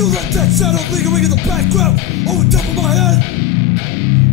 let that shadow lingering in the background over top of my head.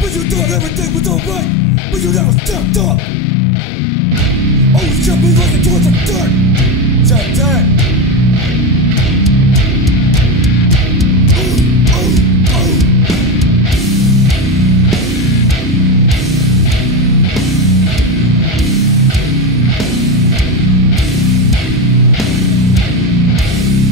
But you thought everything was alright, but you never stepped up. Always kept me looking towards the dirt.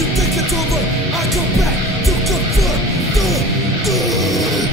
You think it's over, I come back to confirm the good.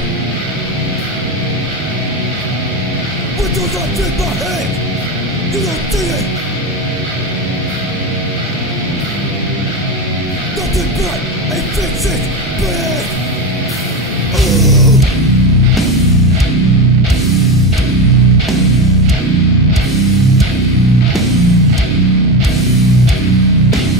With those in my head, you don't see it. Nothing but a beast.